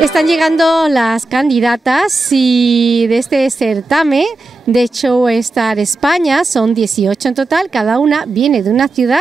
Están llegando las candidatas y de este certamen de hecho Star España, son 18 en total, cada una viene de una ciudad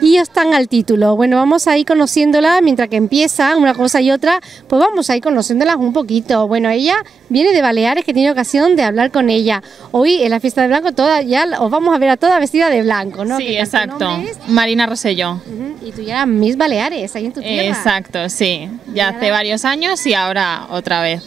y están al título. Bueno, vamos a ir conociéndola mientras que empieza una cosa y otra, pues vamos a ir conociéndolas un poquito. Bueno, ella viene de Baleares, que tiene ocasión de hablar con ella. Hoy en la fiesta de blanco toda, ya os vamos a ver a toda vestida de blanco, ¿no? Sí, exacto. Marina Roselló. Y tú ya eras Miss Baleares, ahí en tu tierra. Exacto, sí. Ya hace varios años y ahora otra vez.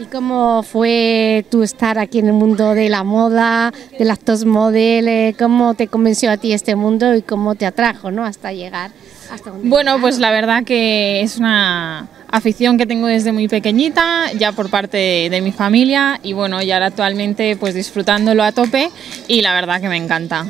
¿Y cómo fue tu estar aquí en el mundo de la moda, de las dos model? ¿Cómo te convenció a ti este mundo y cómo te atrajo ¿no? hasta llegar? Hasta bueno, pues la verdad que es una afición que tengo desde muy pequeñita, ya por parte de mi familia y bueno, ya actualmente pues disfrutándolo a tope y la verdad que me encanta.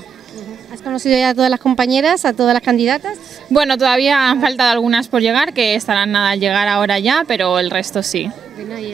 ¿Has conocido ya a todas las compañeras, a todas las candidatas? Bueno, todavía han faltado algunas por llegar, que estarán nada al llegar ahora ya, pero el resto sí.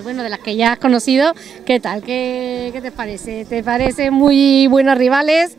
Bueno, de las que ya has conocido, ¿qué tal? ¿Qué, qué te parece? ¿Te parece muy buenos rivales?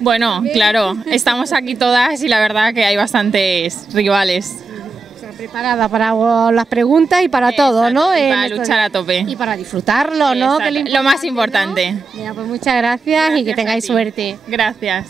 Bueno, claro, estamos aquí todas y la verdad que hay bastantes rivales preparada para las preguntas y para todo, ¿no? Y para luchar a tope. Y para disfrutarlo, ¿no? lo, más importante. pues muchas gracias y que tengáis suerte. Gracias.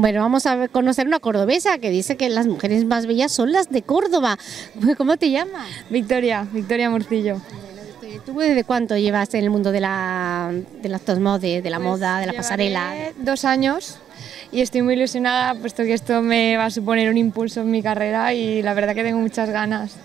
Bueno, vamos a conocer una cordobesa que dice que las mujeres más bellas son las de Córdoba. ¿Cómo te llamas? Victoria, Victoria Murcillo. ¿Tú desde cuánto llevas en el mundo de la, de las de, la pues moda, de la pasarela? Dos años y estoy muy ilusionada puesto que esto me va a suponer un impulso en mi carrera y la verdad que tengo muchas ganas.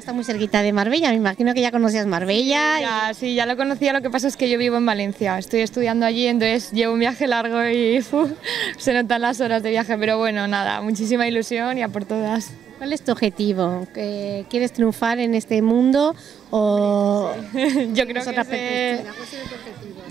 Está muy cerquita de Marbella, me imagino que ya conocías Marbella. Sí, ya, sí, ya lo conocía, lo que pasa es que yo vivo en Valencia, estoy estudiando allí, entonces llevo un viaje largo y se notan las horas de viaje, pero bueno, nada, muchísima ilusión y a por todas. ¿Cuál es tu objetivo? ¿Quieres triunfar en este mundo o yo creo que ese,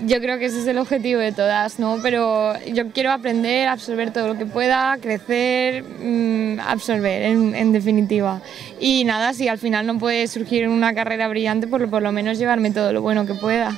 yo creo que ese es el objetivo de todas, ¿no? Pero yo quiero aprender, absorber todo lo que pueda, crecer, mm, absorber, en, definitiva. Y nada, si al final no puede surgir una carrera brillante, por lo menos llevarme todo lo bueno que pueda.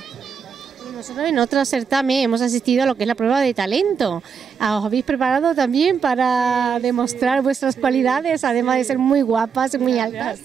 Nosotros en otro certamen hemos asistido a lo que es la prueba de talento. ¿Os habéis preparado también para demostrar vuestras cualidades, además de ser muy guapas, y muy altas?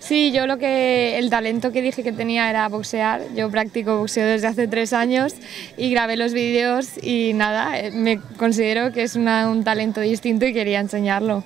Sí, yo lo que el talento que dije que tenía era boxear. Yo practico boxeo desde hace tres años y grabé los vídeos y nada, eh, me considero que es un talento distinto y quería enseñarlo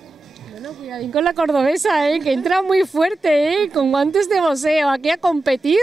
con la cordobesa, ¿eh? que entra muy fuerte, ¿eh? con guantes de boxeo, aquí a competir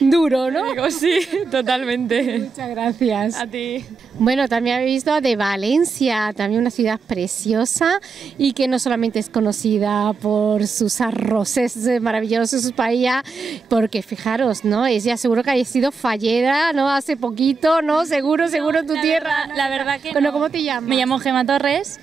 duro, ¿no? Digo, sí, totalmente. Muchas gracias. A ti. Bueno, también habéis visto de Valencia, también una ciudad preciosa y que no solamente es conocida por sus arroces maravillosos, sus paellas, porque fijaros, ¿no? Es ya seguro que ha sido fallera, ¿no? Hace poquito, ¿no? Seguro, seguro en tu tierra. la verdad que Bueno, ¿cómo te llamas? Me llamo Gema Torres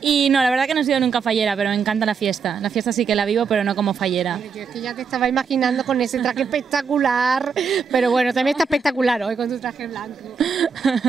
y no, la verdad que no he sido nunca fallera, pero me encanta la fiesta. La fiesta sí que la vivo, pero no como fallera. es que ya te estaba imaginando con ese traje espectacular, pero bueno, también está espectacular hoy con tu traje blanco.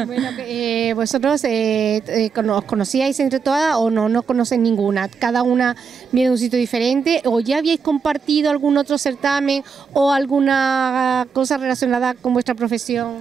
Bueno, eh, vosotros eh, eh, os conocíais entre todas o no, no conocen ninguna. Cada una viene de un sitio diferente o ya habíais compartido algún otro certamen o alguna cosa relacionada con vuestra profesión.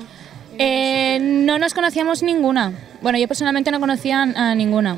no nos conocíamos ninguna. Bueno, yo personalmente no conocía a ninguna.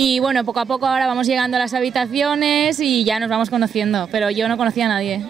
Y bueno, poco a poco ahora vamos llegando a las habitaciones y ya nos vamos conociendo, pero yo no conocía a nadie.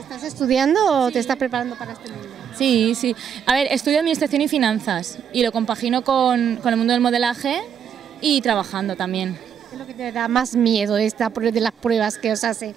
¿Estás estudiando o te estás preparando para este mundo? Sí, sí. A ver, estudio Administración y Finanzas y lo compagino con, con el mundo del modelaje y trabajando también. ¿Qué es lo que te da más miedo de, esta, de las pruebas que os hace?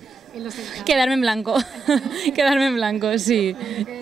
Quedarme en blanco, quedarme en blanco, sí.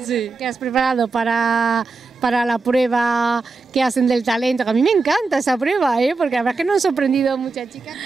sí. ¿Qué has preparado para para la prueba que hacen del talento, que a mí me encanta esa prueba, ¿eh? porque la verdad es que nos han sorprendido muchas chicas.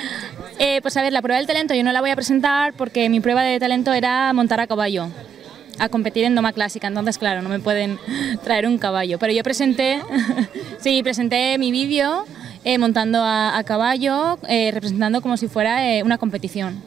Eh, pues a ver, la prueba del talento yo no la voy a presentar porque mi prueba de talento era montar a caballo a competir en doma clásica, entonces claro, no me pueden traer un caballo, pero yo presenté, sí, presenté mi vídeo eh, montando a, caballo, eh, representando como si fuera una competición.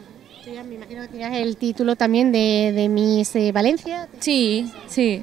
Me imagino que tenías el título también de, de Miss Valencia. Sí, sí.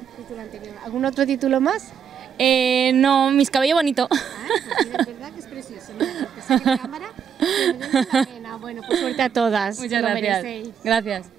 ¿Algún otro título más? Eh, no, mis cabellos bonito. Ah, pues verdad que es precioso. Mira, la cámara. Bueno, pues suerte a todas. Muchas gracias. Gracias.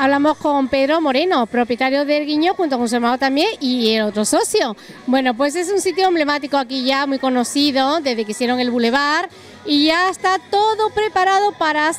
Hablamos con Pedro Moreno, propietario del Guiño, junto con su hermano también y el otro socio. Bueno, pues es un sitio emblemático aquí ya, muy conocido, desde que hicieron el Boulevard y ya está todo preparado para,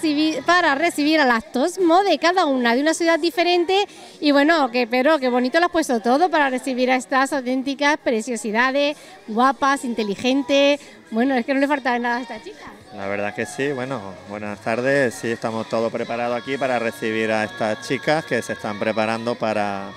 para recibir a las Tosmo de cada una de una ciudad diferente y bueno, que pero qué bonito lo has puesto todo para recibir a estas auténticas preciosidades, guapas, inteligentes, bueno, es que no le falta nada a esta chica. La verdad que sí, bueno, buenas tardes, sí, estamos todos preparados aquí para recibir a estas chicas que se están preparando para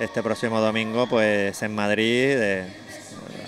este próximo domingo pues en Madrid,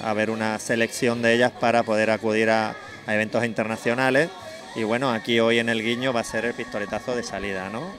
a ver una selección de ellas para poder acudir a a eventos internacionales y bueno, aquí hoy en el Guiño va a ser el pistoletazo de salida, ¿no?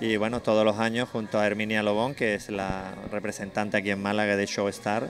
Y bueno, todos los años junto a Herminia Lobón, que es la representante aquí en Málaga de Showstar,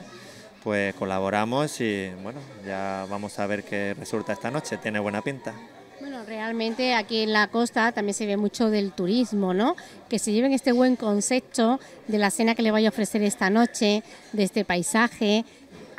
pues colaboramos y bueno, ya vamos a ver qué resulta esta noche, tiene buena pinta. Bueno, realmente aquí en la costa también se ve mucho del turismo, ¿no? Que se lleven este buen concepto de la cena que le vaya a ofrecer esta noche, de este paisaje,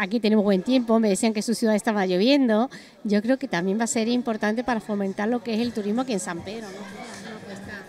aquí tenemos buen tiempo, me decían que su ciudad estaba lloviendo, yo creo que también va a ser importante para fomentar lo que es el turismo aquí en San Pedro.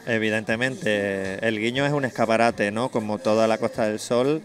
Evidentemente, el guiño es un escaparate, ¿no? como toda la Costa del Sol,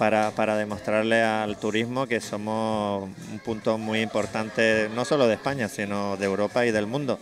para, para, demostrarle al turismo que somos un punto muy importante, no solo de España, sino de Europa y del mundo.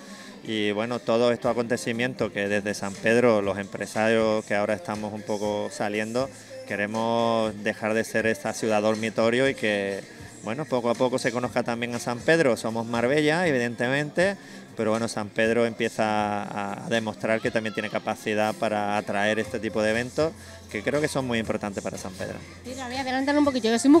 Y bueno, todos estos acontecimientos que desde San Pedro, los empresarios que ahora estamos un poco saliendo, Queremos dejar de ser esta ciudad dormitorio y que, bueno, poco a poco se conozca también a San Pedro. Somos Marbella, evidentemente, pero bueno, San Pedro empieza a demostrar que también tiene capacidad para atraer este tipo de eventos que creo que son muy importantes para San Pedro. Mira, voy a adelantar un poquito, yo soy muy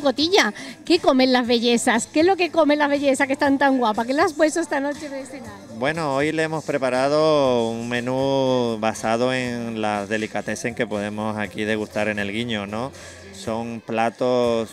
cotilla. ¿Qué comen las bellezas? ¿Qué es lo que comen las bellezas que están tan guapas? ¿Qué le has puesto esta noche de cenar? Bueno, hoy le hemos preparado un menú basado en las delicatessen que podemos aquí degustar en el guiño, ¿no? Son platos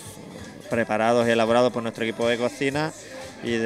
preparados y elaborados por nuestro equipo de cocina y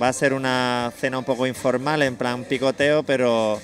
va a ser una cena un poco informal en plan picoteo, pero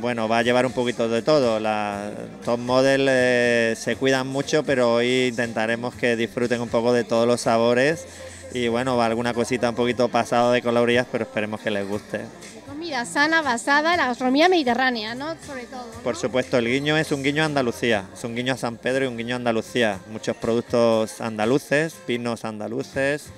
bueno, va a llevar un poquito de todo. Las top model eh, se cuidan mucho, pero hoy intentaremos que disfruten un poco de todos los sabores y bueno, va alguna cosita un poquito pasado de calorías, pero esperemos que les guste. Comida sana basada en la gastronomía mediterránea, ¿no? Sobre todo. Por supuesto, el guiño es un guiño a Andalucía, es un guiño a San Pedro y un guiño a Andalucía. Muchos productos andaluces, pinos andaluces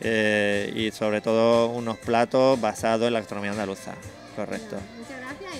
eh, y sobre todo unos platos basados en la gastronomía andaluza. Correcto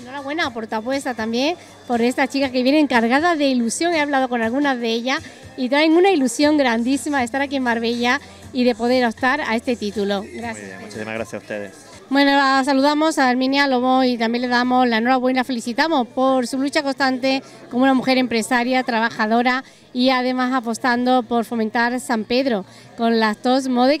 enhorabuena por tu apuesta también, por esta chica que viene encargada de ilusión. He hablado con algunas de ellas y traen una ilusión grandísima de estar aquí en Marbella y de poder optar a este título. Gracias. muchísimas gracias a ustedes. Bueno, saludamos a Herminia Lobo y también le damos la enhorabuena, felicitamos por su lucha constante como una mujer empresaria, trabajadora y además apostando por fomentar San Pedro con las dos mode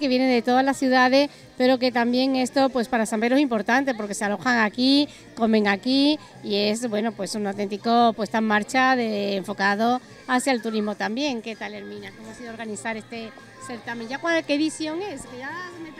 que vienen de todas las ciudades, pero que también esto pues para San Pedro es importante porque se alojan aquí, comen aquí y es bueno pues un auténtico puesta en marcha de, enfocado hacia el turismo también. ¿Qué tal Herminia? ¿Cómo ha sido organizar este certamen. ¿Ya cuál, qué edición es?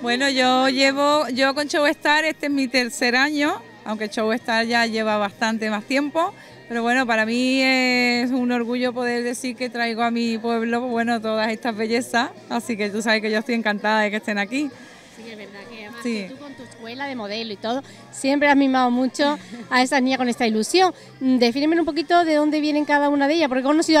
bueno, yo llevo, yo con Showstar, este es mi tercer año, aunque Showstar ya lleva bastante más tiempo, pero bueno, para mí es un orgullo poder decir que traigo a mi pueblo, bueno, todas estas bellezas, así que tú sabes que yo estoy encantada de que estén aquí. Sí, es verdad que además tú con tu escuela de modelo y todo, siempre has mimado mucho a esas niñas con esta ilusión. Defíneme un poquito de dónde vienen cada una de ellas, porque he conocido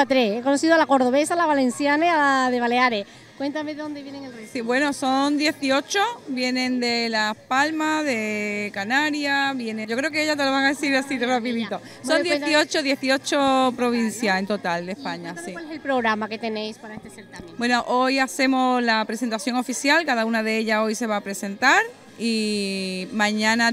a tres, he conocido a la cordobesa, a la valenciana y a la de Baleares. Cuéntame de dónde vienen el resto. Sí, bueno, son 18, vienen de Las Palmas, de Canarias, vienen, yo creo que ellas te lo van a decir así de rapidito. Son 18, 18 provincias en total de España, sí. ¿Cuál es el programa que tenéis para este certamen? Bueno, hoy hacemos la presentación oficial, cada una de ellas hoy se va a presentar y mañana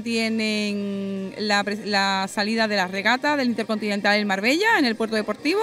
tienen la, la salida de la regata del Intercontinental en Marbella, en el puerto deportivo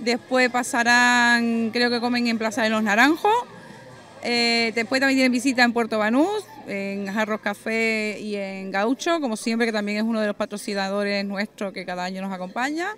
Después pasarán, creo que comen en Plaza de los Naranjos. Eh, después también tienen visita en Puerto Banús, en Jarros Café y en Gaucho, como siempre, que también es uno de los patrocinadores nuestros que cada año nos acompaña.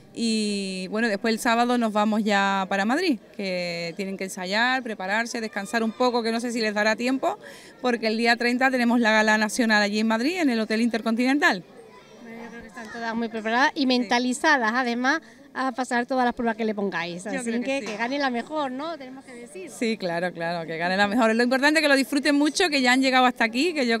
Y bueno, después el sábado nos vamos ya para Madrid, que tienen que ensayar, prepararse, descansar un poco, que no sé si les dará tiempo, porque el día 30 tenemos la gala nacional allí en Madrid, en el Hotel Intercontinental. Yo creo que están todas muy preparadas y mentalizadas, además, a pasar todas las pruebas que le pongáis. Así que, que, gane la mejor, ¿no? Tenemos que decir. Sí, claro, claro, que gane la mejor. Lo importante es que lo disfruten mucho, que ya han llegado hasta aquí, que yo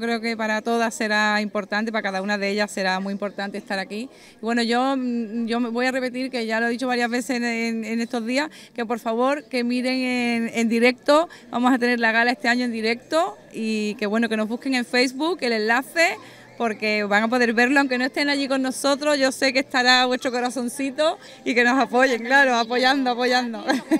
creo que para todas será importante, para cada una de ellas será muy importante estar aquí. bueno, yo, mm, yo voy a repetir, que ya lo he dicho varias veces en, estos días, que por favor que miren en, en directo, vamos a tener la gala este año en directo y que bueno, que nos busquen en Facebook el enlace porque van a poder verlo, aunque no estén allí con nosotros, yo sé que estará vuestro corazoncito y que nos apoyen, claro, apoyando, apoyando.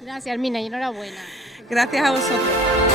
Gracias, Mina, y enhorabuena. Gracias a vosotros.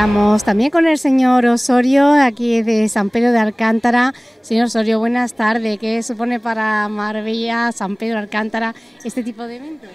Hablamos también con el señor Osorio, aquí de San Pedro de Alcántara. Señor Osorio, buenas tardes. ¿Qué supone para Marbella, San Pedro de Alcántara, este tipo de eventos?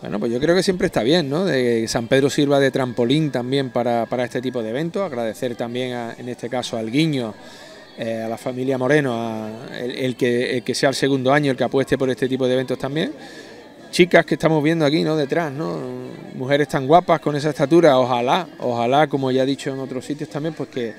Bueno, pues yo creo que siempre está bien, ¿no? De que San Pedro sirva de trampolín también para, este tipo de eventos. Agradecer también, en este caso, al Guiño, eh, a la familia Moreno, que, el que sea el segundo año el que apueste por este tipo de eventos también chicas que estamos viendo aquí, ¿no? Detrás, ¿no? Mujeres tan guapas con esa estatura, ojalá, ojalá, como ya he dicho en otros sitios también, pues que,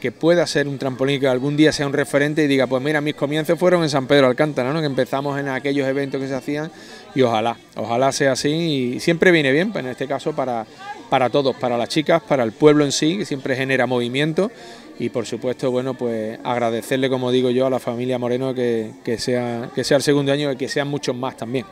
que, pueda ser un trampolín, que algún día sea un referente y diga, pues mira, mis comienzos fueron en San Pedro Alcántara, ¿no? Que empezamos en aquellos eventos que se hacían y ojalá, ojalá sea así y siempre viene bien, pues en este caso para, para todos, para las chicas, para el pueblo en sí, que siempre genera movimiento y por supuesto, bueno, pues agradecerle, como digo yo, a la familia Moreno que, sea, que sea el segundo año y que sean muchos más también.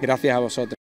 Gracias a vosotros.